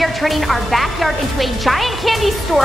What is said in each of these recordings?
we are turning our backyard into a giant candy store.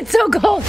it's so cold.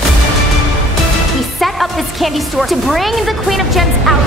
We set up this candy store to bring the Queen of Gems out.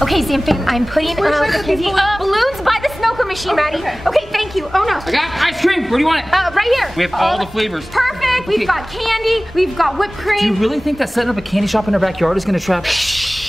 Okay, Zamfam, I'm putting Where's uh, the candy uh, balloons by the snow cone machine, Maddie. okay. Okay, thank you. Oh no. I got ice cream. Where do you want it? Uh, right here. We have all the flavors. Perfect. Okay. We've got candy. We've got whipped cream. Do you really think that setting up a candy shop in our backyard is gonna trap?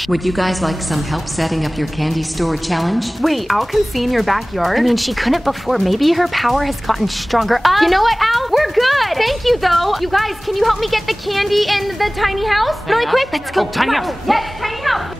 Would you guys like some help setting up your candy store challenge? Wait, Al can see in your backyard? I mean, she couldn't before. Maybe her power has gotten stronger. Uh, you know what, Al? We're good. Thank you, though. You guys, can you help me get the candy in the tiny house really house? quick? Let's go. Oh, tiny house. Yes, tiny house.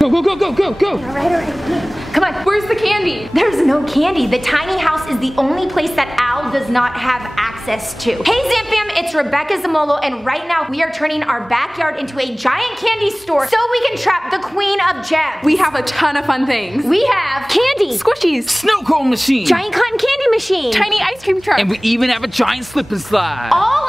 Go, go, go, go, go, go. All right, all right. Come on. Where's the candy? There's no candy. The tiny house is the only place that Al does not have access to. Hey Zamfam, it's Rebecca Zamolo, and right now we are turning our backyard into a giant candy store so we can trap the Queen of Gems. We have a ton of fun things. we have candy, Squishies, Snow cone machine. giant cotton candy machine. tiny ice cream truck. And we even have a giant slip and slide. All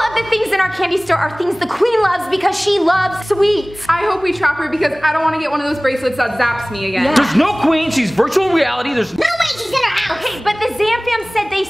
of the things in our candy store are things the Queen loves because she loves sweets. I hope we trap her because I don't want to get one of those bracelets that zaps me again. Yeah. There's no queen. She's virtual reality. There's No way, she's in her house. Okay, but the Zamfam said they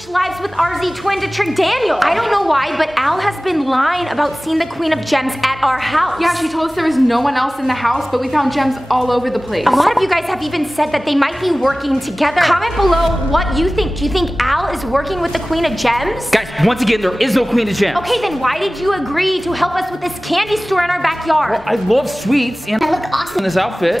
lives with RZ Twin to trick Daniel. I don't know why, but Al has been lying about seeing the Queen of Gems at our house. Yeah, she told us there was no one else in the house, but we found gems all over the place. A lot of you guys have even said that they might be working together. Comment below what you think. Do you think Al is working with the Queen of Gems? guys. Once again, there is no queen of gems. Okay, then why did you agree to help us with this candy store in our backyard? I love sweets and I look awesome. in this outfit.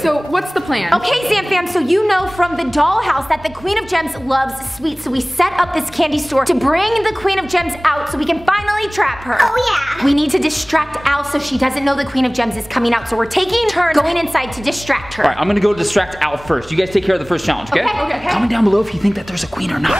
So what's the plan? Okay, Zamfam, so you know from the dollhouse that the Queen of Gems loves sweets, so we set up this candy store to bring the Queen of Gems out so we can finally trap her. Oh yeah. We need to distract Al so she doesn't know the Queen of Gems is coming out, so we're taking turns going inside to distract her. All right, I'm gonna go distract Al first. You guys take care of the first challenge, okay? Okay, okay, okay. Comment down below if you think that there's a queen or not.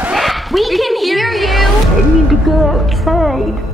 We, can, hear you.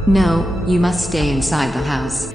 No, you must stay inside the house.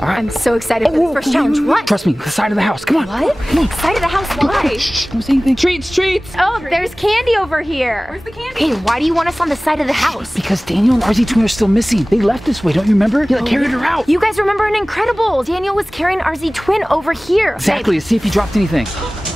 I'm so excited oh, for this first challenge. What? Trust me, the side of the house. Come on. What? Excited of the house? Why? Shh, don't say anything. Treats, treats. Oh, there's candy over here. Where's the candy? Okay, why do you want us on the side of the house? Because Daniel and RZ Twin are still missing. They left this way, don't you remember? He like oh, carried her out. You guys remember an incredible. Daniel was carrying RZ Twin over here. Exactly, to see if he dropped anything.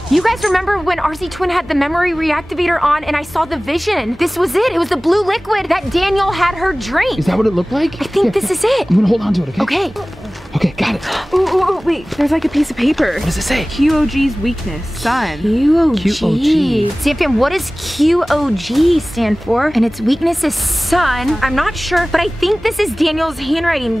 You guys remember when RZ Twin had the memory reactivator on and I saw the vision? This was it. It was the blue liquid that Daniel had her drink. Is that what it looked like? I think this is it. I'm gonna hold on to it, okay? Okay. Okay, got it. Ooh, ooh, ooh, wait, there's like a piece of paper. What does it say? QOG's weakness, sun. QOG. QOG. Zamfam, what does QOG stand for? And its weakness is sun. I'm not sure, but I think this is Daniel's handwriting.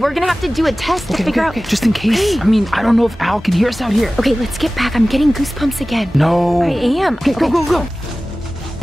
We're gonna have to do a test to figure okay, okay, out. just in case. I mean, I don't know if Al can hear us out here. Okay, let's get back. I'm getting goosebumps again. No. I am. Okay, go, go, go.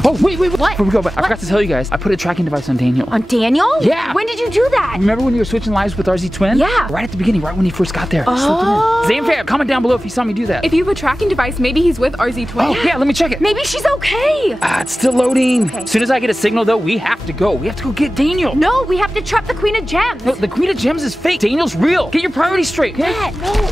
Oh, wait, wait, wait. What? Before we go, but I What? forgot to tell you guys, I put a tracking device on Daniel. On Daniel? Yeah. When did you do that? Remember when you were switching lives with RZ Twin? Yeah. Right at the beginning, right when he first got there. Oh. Zamfam, comment down below if you saw me do that. If you have a tracking device, maybe he's with RZ Twin. oh, yeah, let me check it. Maybe she's okay. Ah, it's still loading. Okay. As soon as I get a signal, though, we have to go. We have to go get Daniel. No, we have to trap the Queen of Gems. No, the Queen of Gems is fake. Daniel's real. Get your priorities straight, okay? No.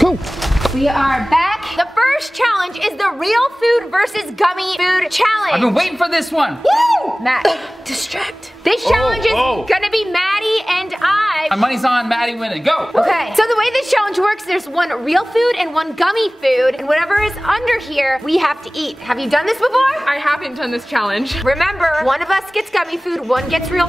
Go. We are back. The first challenge is the real food versus gummy food challenge. I've been waiting for this one. Woo! Matt, distract. This oh, challenge is oh. gonna be Maddie and I. My money's on Maddie winning. Go. Okay, so the way this challenge works, there's one real food and one gummy food, and whatever is under here, we have to eat. Have you done this before? I haven't done this challenge. Remember, one of us gets gummy food, one gets real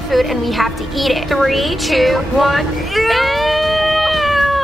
food, and we have to eat it. Three, two, one.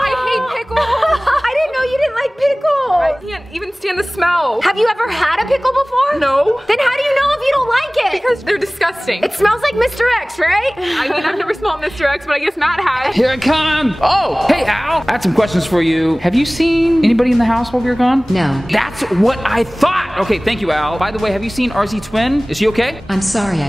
I hate pickles. I didn't know you didn't like pickles. I can't even stand the smell. Have you ever had a pickle before? No. Then how do you know if you don't like it? Because they're disgusting. it smells like Mr. X, right? I mean, I've never smelled Mr. X, but I guess Matt has. Here I come. Oh, hey, Al. I had some questions for you. Have you seen anybody in the house while we were gone? No. That's what I thought. Okay, thank you, Al. By the way, have you seen RZ Twin? Is she okay? I'm sorry I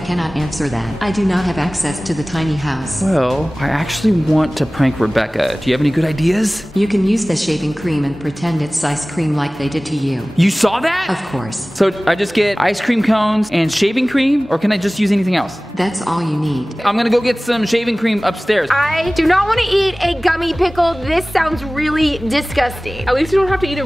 cannot answer that. I do not have access to the tiny house. Well, I actually want to prank Rebecca. Do you have any good ideas? You can use the shaving cream and pretend it's ice cream like they did to you. You saw that? Of course. So I just get ice cream cones and shaving cream, or can I just use anything else? That's all you need. I'm gonna go get some shaving cream upstairs. I do not want to eat a gummy pickle. This sounds really disgusting. At least you don't have to eat a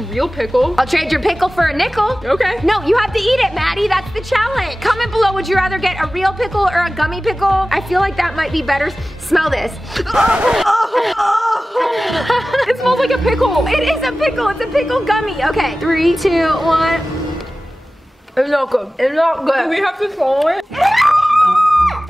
real pickle. I'll trade your pickle for a nickel. Okay. No, you have to eat it, Maddie. That's the challenge. Comment below, would you rather get a real pickle or a gummy pickle? I feel like that might be better. Smell this. It smells like a pickle. It is a pickle. It's a pickle gummy. Okay, three, two, one. It's not good. It's not good. We have to swallow it.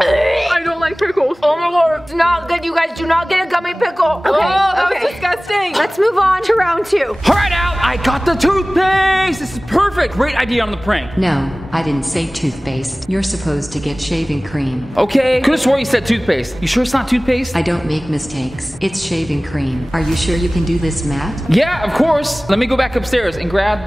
I don't like pickles. Oh my lord, it's not good. You guys do not get a gummy pickle. Okay, oh, that okay. was disgusting. Let's move on to round two. All right, out. I got the toothpaste. This is perfect. Great idea on the prank. No, I didn't say toothpaste. You're supposed to get shaving cream. Okay. Could have swore you said toothpaste. You sure it's not toothpaste? I don't make mistakes. It's shaving cream. Are you sure you can do this, Matt? yeah, of course. Let me go back upstairs and grab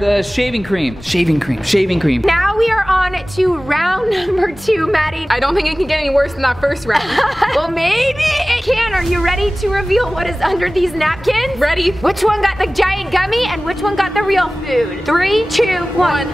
the shaving cream. Shaving cream. Shaving cream. Now we are on to round number two, Maddie. I don't think it can get any worse than that first round. well, maybe it can. Are you ready to reveal what is under these napkins? Ready? Which one got the giant gummy and which one got the real food? Three, two, one.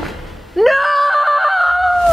No!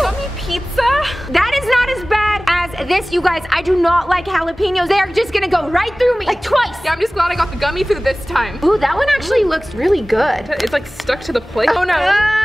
Gummy pizza? That is not as bad as this, you guys. I do not like jalapenos. They are just gonna go right through me, like twice. Yeah, I'm just glad I got the gummy food this time. Ooh, that one actually looks really good. It's like stuck to the plate. Oh no. Uh,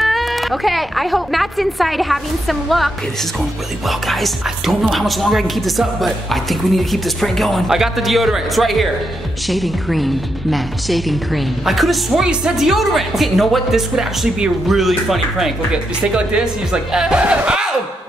okay, I hope Matt's inside having some luck. Okay, this is going really well, guys. I don't know how much longer I can keep this up, but I think we need to keep this prank going. I got the deodorant. It's right here. Shaving cream. Matt, shaving cream. I could have swore you said deodorant. Okay, you know what? This would actually be a really funny prank. Look at, just take it like this, and you're like, ah, ow.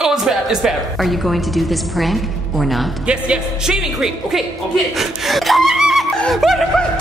oh, it's bad. It's bad. Are you going to do this prank or not? Yes, yes. Shaving cream. Okay, I'll get it.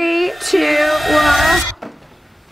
Three, two, one.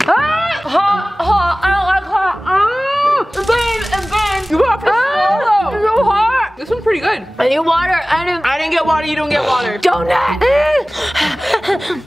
Ah, hot, hot. I don't like hot. Ah, it burns, it burns. You have to Ah, it's so hot. This one's pretty good. I need water. I need I didn't get water, you don't get water. donut.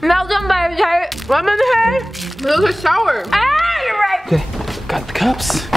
Melt on my head. Lemon head. Those are sour. Ah, you're right. Okay, got the cups.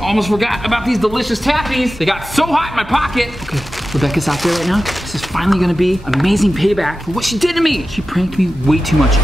Almost forgot about these delicious tappies. They got so hot in my pocket. Okay, Rebecca's out there right now. This is finally gonna be amazing payback for what she did to me. She pranked me way too much.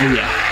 Oh yeah.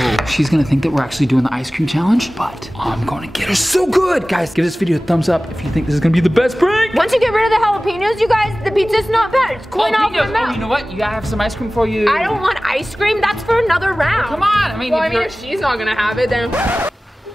Oh, she's gonna think that we're actually doing the ice cream challenge, but I'm gonna get her so good. Guys, give this video a thumbs up if you think this is gonna be the best prank. Once you get rid of the jalapenos, you guys, the pizza's not bad. It's cooling oh, off my Jalapenos. mouth. oh, you know what? You gotta have some ice cream for you. I don't want ice cream. That's for another round. Come on. I mean, Well, I mean, if she's not gonna have it, then.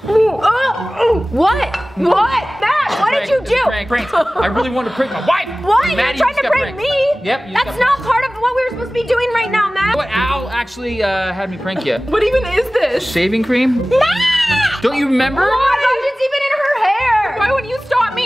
Oh, what? What? Matt, what did you do? Prank, prank. I really wanted to prank my wife. What? Maddie, You're trying to prank pranked. me? Yep. That's not pranked. part of what we were supposed to be doing right now, Matt. what? Al actually uh, had me prank you. What even is this? Shaving cream? Matt! Don't you remember? Oh my gosh, it's even in her hair. Why wouldn't you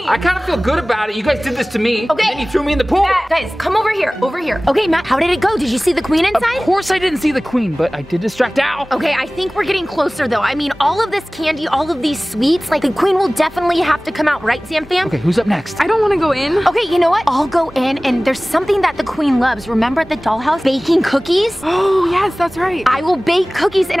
stop? I kind of feel good about it. You guys did this to me. Okay. And then you threw me in the pool. Matt, guys, come over here, over here. Okay, Matt, how did it go? Did you see the queen inside? Of course I didn't see the queen, but I did distract Al. Okay, I think we're getting closer though. I mean, all of this candy, all of these sweets, like the queen will definitely have to come out, right, Zamfam? Okay, who's up next? I don't want to go in. Okay, you know what? I'll go in and there's something that the queen loves. Remember at the dollhouse? Baking cookies? Oh, yes, that's right. I will bake cookies and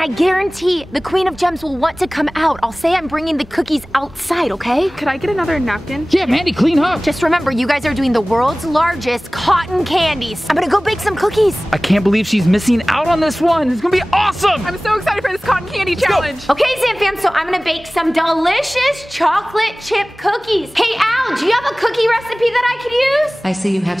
I guarantee the queen of gems will want to come out. I'll say I'm bringing the cookies outside, okay? Could I get another napkin? Yeah, Mandy, clean up. Just remember, you guys are doing the world's largest cotton candies. I'm gonna go bake some cookies. I can't believe she's missing out on this one. It's gonna be awesome. I'm so excited for this cotton candy challenge. Okay, Zamfam, so I'm gonna bake some delicious chocolate chip cookies. Hey, Al, do you have a cookie recipe that I could use? I see you have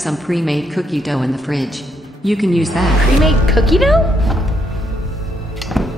some pre-made cookie dough in the fridge. You can use that. Pre-made cookie dough?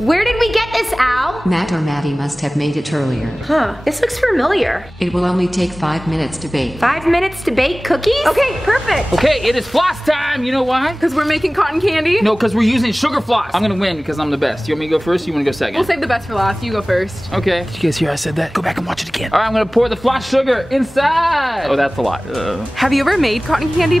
Where did we get this, Al? Matt or Maddie must have made it earlier. Huh, this looks familiar. It will only take five minutes to bake. Five minutes to bake cookies? Okay, perfect. Okay, it is floss time. You know why? Because we're making cotton candy. No, because we're using sugar floss. I'm gonna win because I'm the best. You want me to go first? You want to go second? We'll save the best for last. You go first. Okay. Did you guys hear I said that? Go back and watch it again. All right, I'm gonna pour the floss sugar inside. Oh, that's a lot. Ugh. Have you ever made cotton candy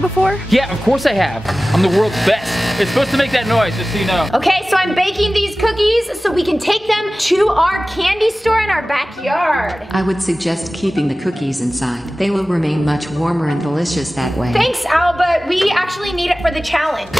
before? Yeah, of course I have. I'm the world's best. It's supposed to make that noise, just so you know. Okay, so I'm baking these cookies so we can take them to our candy store in our backyard. I would suggest keeping the cookies inside. They will remain much warmer and delicious that way. Thanks, Al, but we actually need it for the challenge.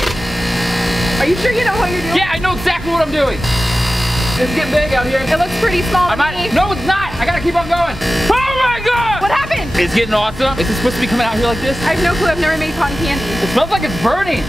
Are you sure you know what you're doing? Yeah, I know exactly what I'm doing. It's getting big out here. It looks pretty small I to might. me. No, it's not. I gotta keep on going. Oh my god! What happened? It's getting awesome. Is it supposed to be coming out here like this? I have no clue. I've never made cotton candy. It smells like it's burning.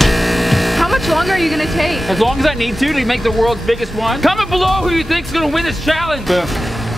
How much longer are you gonna take? As long as I need to to make the world's biggest one. Comment below who you think's gonna win this challenge. Boom.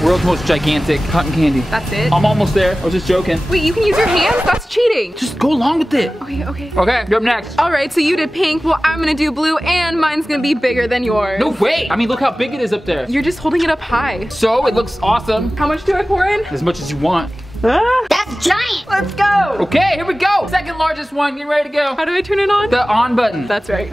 World's most gigantic cotton candy. That's it. I'm almost there. I was just joking. Wait, you can use your hands? That's cheating. Just go along with it. Okay, okay. Okay, you're up next. All right, so you did pink. Well, I'm gonna do blue, and mine's gonna be bigger than yours. No way. I mean, look how big it is up there. You're just holding it up high. So it looks awesome. How much do I pour in? As much as you want. Ah. That's giant. Let's go. Okay, here we go. Second largest one. Get ready to go. How do I turn it on? The on button. That's right.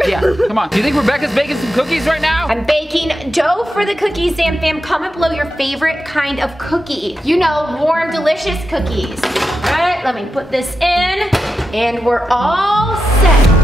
Yeah, come on. Do you think Rebecca's baking some cookies right now? I'm baking dough for the cookies, Zam Fam. Comment below your favorite kind of cookie. You know, warm, delicious cookies. All right, let me put this in, and we're all set.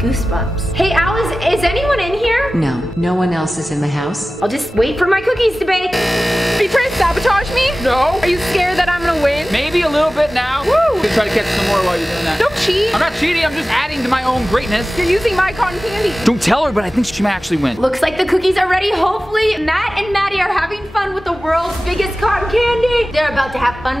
Just got goosebumps. Hey, Al, is, is anyone in here? No, no one else is in the house. I'll just wait for my cookies to bake. Are you trying to sabotage me? No. Are you scared that I'm gonna win? Maybe a little bit now. Woo. Could try to catch some more while you're doing that. Don't cheat. I'm not cheating. I'm just adding to my own greatness. You're using my cotton candy. Don't tell her, but I think she might actually win. Looks like the cookies are ready. Hopefully, Matt and Maddie are having fun with the world's biggest cotton candy. They're about to have fun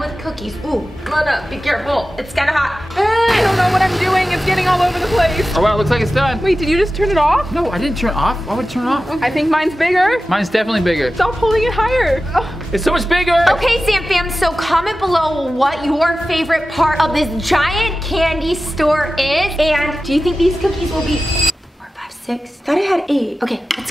with cookies. Ooh, Luna, be careful. It's kind of hot. I don't know what I'm doing. It's getting all over the place. Oh wow, looks like it's done. Wait, did you just turn it off? No, I didn't turn it off. Why would I turn it off? I think mine's bigger. Mine's definitely bigger. Stop holding it higher. Ugh. It's so much bigger. Okay, Zamfam, so comment below what your favorite part of this giant candy store is. And do you think these cookies will be four, five, six? Thought I had eight. Okay, let's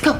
go.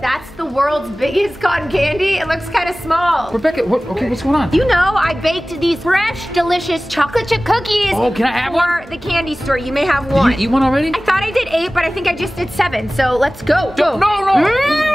That's the world's biggest cotton candy. It looks kind of small. Rebecca, what, okay, what's going on? You know, I baked these fresh, delicious chocolate chip cookies Oh, can I have for the candy store. You may have Did one. you eat one already? I thought I did eight, but I think I just did seven. So let's go. No, no, no. Mm,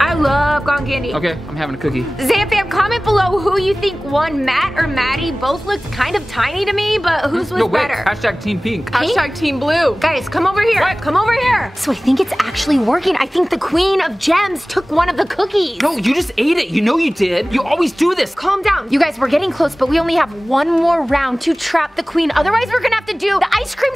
I love cotton candy. Okay, I'm having a cookie. Zamfam, comment below who you think won, Matt or Maddie. Both looked kind of tiny to me, but whose was no, wait. better? Hashtag Team Pink. Hashtag Team Blue. Guys, come over here. What? Come over here. So I think it's actually working. I think the Queen of Gems took one of the cookies. No, you just ate it. You know you did. You always do this. Calm down. You guys, we're getting close, but we only have one more round to trap the queen. Otherwise, we're gonna have to do the ice cream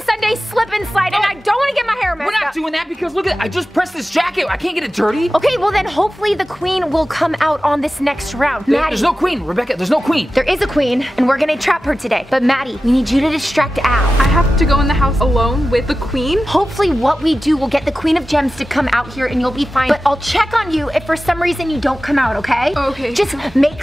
sundae slip and slide, and Oh. I don't wanna get my hair messed up. We're not up. doing that because look at I just pressed this jacket. I can't get it dirty. Okay, well then hopefully the queen will come out on this next round. There- Maddie, There's no queen, Rebecca. There's no queen. there is a queen, and we're gonna trap her today. But Maddie, we need you to distract Al. I have to go in the house alone with the queen. Hopefully what we do will get the Queen of Gems to come out here and you'll be fine. But I'll check on you if for some reason you don't come out, okay? Okay. Just make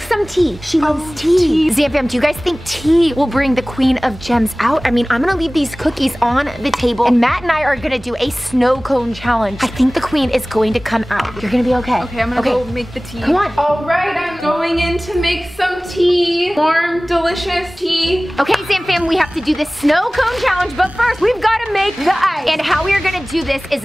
some tea. She oh, loves tea. Zamfam, do you guys think tea will bring the Queen of Gems out? I mean, I'm gonna leave these cookies on the table and Matt and I are gonna do a snow cone challenge. I think the Queen is going to come out. You're gonna be okay. Okay, I'm gonna go make the tea. Come on. All right, I'm going in to make some tea. Warm, delicious tea. Okay, Zamfam, we have to do the snow cone challenge, but first we've got to make the ice. And how we are gonna do this is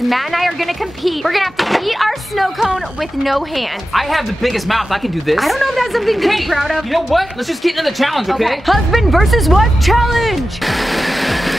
Matt and I are gonna compete. We're gonna have to eat our snow cone with no hands. I have the biggest mouth. I can do this. I don't know if that's something to Hey, be proud of. You know what? Let's just get into the challenge, okay? Husband versus wife challenge.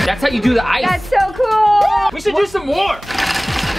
That's how you do the ice. That's so cool. we should do some more.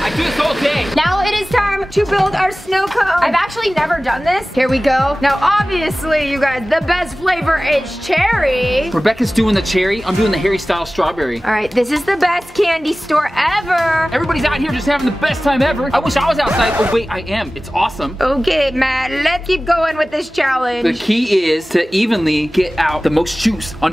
I do this all day. Now it is time to build our snow cone. I've actually never done this. Here we go. Now, obviously, you guys, the best flavor is cherry. Rebecca's doing the cherry. I'm doing the Harry Styles strawberry. All right, this is the best candy store ever. Everybody's out here just having the best time ever. I wish I was outside. Oh wait, I am. It's awesome. Okay, Matt, let's keep going with this challenge. The key is to evenly get out the most juice on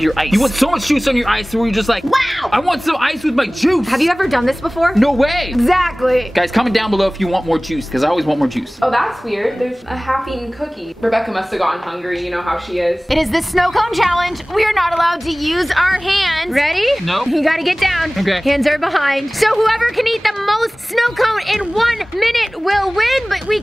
your ice. You want so much juice on your ice where you're just like, Wow. I want some ice with my juice. Have you ever done this before? No way. Exactly. Guys, comment down below if you want more juice, because I always want more juice. Oh, that's weird. There's a half-eaten cookie. Rebecca must have gotten hungry. You know how she is. It is the snow cone challenge. We are not allowed to use our hands. Ready? Nope. You gotta get down. Okay. Hands are behind. So whoever can eat the most snow cone in one minute will win, but we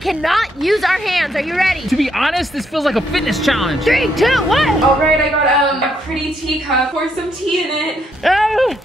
cannot use our hands. Are you ready? To be honest, this feels like a fitness challenge. Three, two, one. All right, I got um, a pretty teacup. Pour some tea in it. Oh.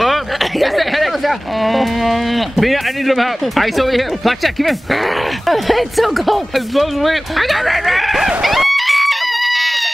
Uh, that's the headache. Uh, Mia, I need some help. Ice over here. Blackjack, come here. it's so cold. I'm so sweet. I got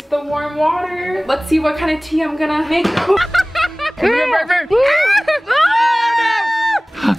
it. The warm water. Let's see what kind of tea I'm gonna make.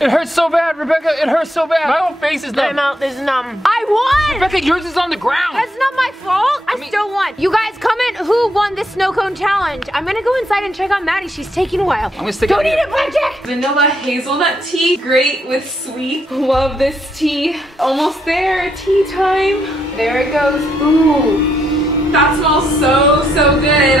It hurts so bad, Rebecca. It hurts so bad. My whole face is numb. My numb. mouth is numb. I won. Rebecca, yours is on the ground. That's not my fault. I, mean- still won. You guys comment who won the snow cone challenge. I'm gonna go inside and check on Maddie. She's taking a while. I'm gonna stick Don't it eat in. it, Blackjack. Vanilla hazelnut tea, great with sweet. Love this tea. Almost there, tea time. There it goes. Ooh, that smells so, so good.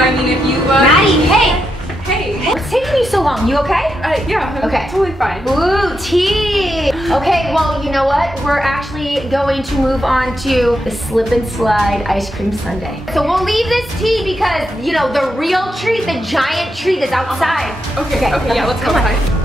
I mean, if you love, Maddie, hey. Hey, What's taking you so long? You okay? uh, yeah, I'm Okay. totally fine. Ooh, tea. Okay, well, you know what? We're actually going to move on to the slip and slide ice cream sundae. So we'll leave this tea because, you know, the real treat, the giant treat is outside. Okay, okay, yeah, let's go come on.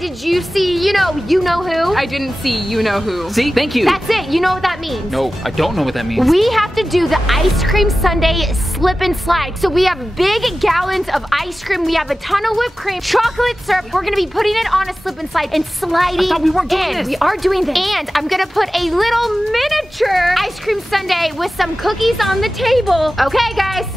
Did you see you know, you know who? I didn't see you know who. See? Thank you. That's it. You know what that means. no, I don't know what that means. We have to do the ice cream sundae slip and slide. So we have big gallons of ice cream. We have a ton of whipped cream, chocolate syrup. We're gonna be putting it on a slip and slide and sliding I thought we weren't doing in. this. We are doing this. And I'm gonna put a little miniature ice cream sundae with some cookies on the table. Okay, guys,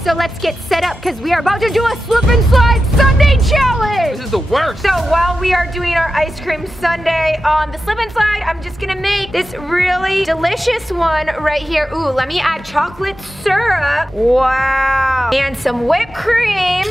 so let's get set up because we are about to do a slip and slide sundae challenge. This is the worst. So while we are doing our ice cream sundae on the slip and slide, I'm just gonna make this really delicious one right here. Ooh, let me add chocolate syrup. Wow. And some whipped cream.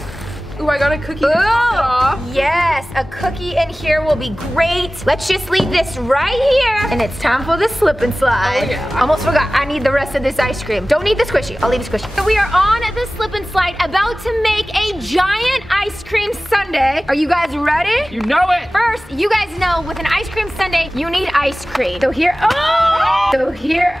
Ooh, I got a cookie to top it off. Ooh, yes, a cookie in here will be great. Let's just leave this right here. And it's time for the slip and slide. Oh, yeah. Almost forgot, I need the rest of this ice cream. Don't need the squishy, I'll leave the squishy. So we are on the slip and slide, about to make a giant ice cream sundae. Are you guys ready? You know it. First, you guys know with an ice cream sundae, you need ice cream. So here, oh! So here,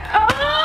oh!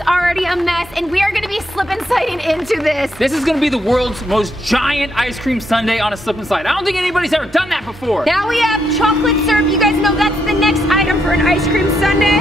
Is already a mess, and we are gonna be slip and sliding into this. This is gonna be the world's most giant ice cream sundae on a slip and slide. I don't think anybody's ever done that before. Now we have chocolate syrup. You guys know that's the next item for an ice cream sundae.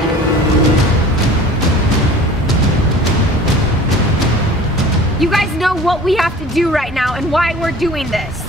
You guys know what we have to do right now and why we're doing this.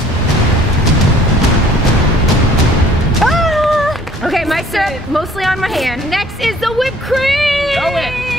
Ah! Okay, my syrup mostly on my hand. Next is the whipped cream. Know it.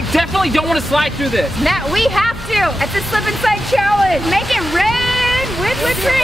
I definitely don't want to slide through this. Matt, we have to. It's a slip and slide challenge. Make it red with whipped cream.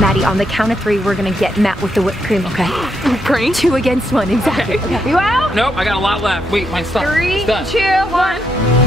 Maddie, on the count of three, we're gonna get Matt with the whipped cream, okay? Prank? Two against one, exactly. Okay. You out? Nope, I got a lot left. Wait, mine's done. Three, It's done. two, one.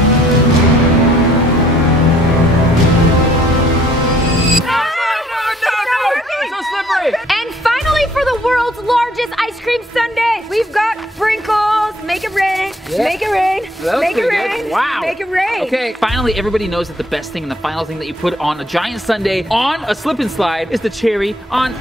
Largest ice cream sundae, we've got sprinkles. Make it rain. Yeah. Make it rain. Make it pretty good. rain. Wow. Make it rain. Okay, finally everybody knows that the best thing and the final thing that you put on a giant sundae on a slip and slide is the cherry on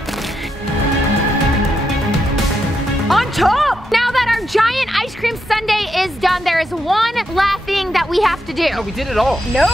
On top. Now that our giant ice cream sundae is done, there is one last thing that we have to do. Oh, we did it all. Nope.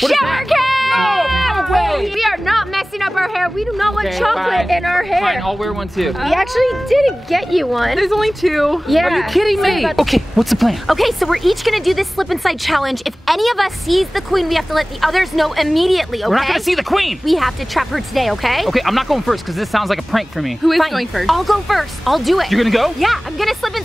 What is Shower cap! No, no way. We are not messing up our hair. We do not want Okay, chocolate fine. in our hair. Fine, I'll wear one too. we actually didn't get you one. There's only two. Yeah. Are you kidding me? Okay, what's the plan? Okay, so we're each gonna do this slip and slide challenge. If any of us sees the queen, we have to let the others know immediately, okay? We're not gonna see the queen. We have to trap her today, okay? Okay, I'm not going first because this sounds like a prank for me. Who is Fine. going first? I'll go first. I'll do it. You're gonna go? Yeah, I'm gonna slip and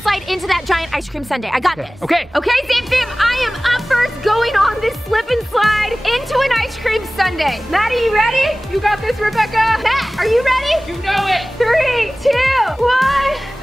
slide into that giant ice cream sundae. I got Okay, this. okay. Okay, Zam Fam, I am up first going on this slip and slide into an ice cream sundae. Maddie, you ready? You got this, Rebecca. Matt, are you ready? You know it. Three, two, one.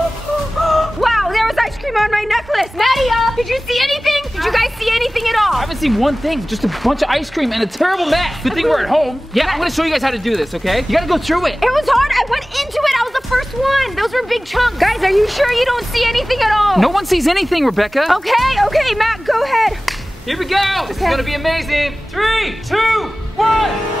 Wow, there was ice cream on my necklace. Maddie, uh, did you see anything? Did you guys see anything at all? I haven't seen one thing, just a bunch of ice cream and a terrible mess. Good thing we're at home. Yeah, I'm gonna show you guys how to do this, okay? You gotta go through it. It was hard. I went into it. I was the first one. Those were big chunks. Guys, are you sure you don't see anything at all? No one sees anything, Rebecca. Okay, okay, Matt, go ahead. Here we go. This is gonna be amazing. Three, two, one.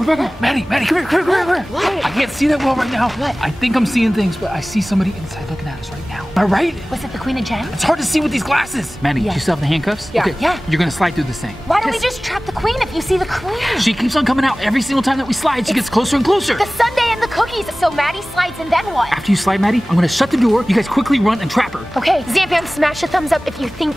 Rebecca, Maddie, Maddie, come here, come here, come here, come here. I can't see that well right now. What? I think I'm seeing things, but I see somebody inside looking at us right now. Am I right? Was it the Queen of Gems? It's hard to see with these glasses. Maddie, Yeah. do you still have the handcuffs? Yeah. Okay. Yeah. You're gonna slide through this thing. Why don't we just trap the Queen if you see the Queen? She keeps on coming out every single time that we slide. She gets closer and closer. The Sunday cookies. So Maddie slides and then what? After you slide, Maddie, I'm gonna shut the door. You guys quickly run and trap her. Okay, Zamfam, smash a thumbs up if you think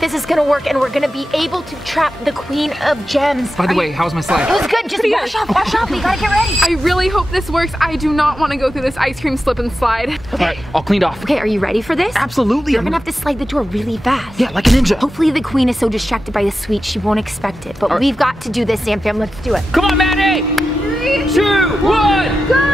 this is gonna work and we're gonna be able to trap the Queen of Gems. By the Are way, you- was my slide? It was good. Just Pretty wash good. up, wash up. We gotta get ready. I really hope this works. I do not want to go through this ice cream slip and slide. All right, all cleaned off. Okay, are you ready for this? Absolutely. You're I'm gonna have to slide the door really fast. Yeah, like a ninja. Hopefully the queen is so distracted by the sweet she won't expect it. But right. we've got to do this, Zamfam. Let's do it. Come on, Maddie. Three, two, one. Go!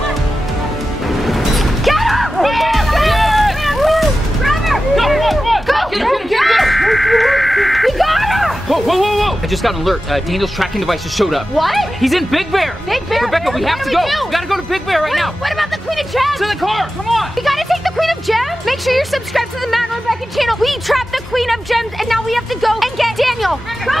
Got an alert. Uh, Daniel's tracking device just showed up. What? He's in Big Bear. Big Bear? Rebecca, we have do to we go. do? We gotta go to Big Bear right What- now. What about the Queen of Gems? To the car. Come on. We gotta take the Queen of Gems. Make sure you're subscribed to the Matt and Rebecca channel. We trapped the Queen of Gems, and now we have to go and get Daniel. Go!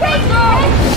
Take, take,